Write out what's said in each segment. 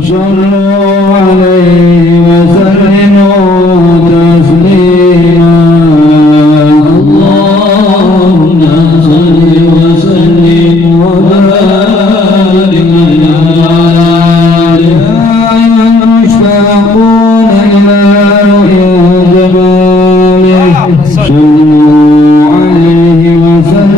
صلوا عليه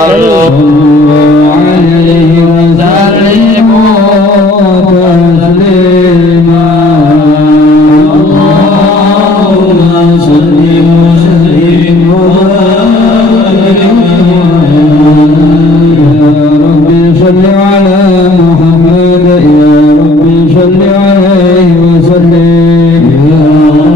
Oh.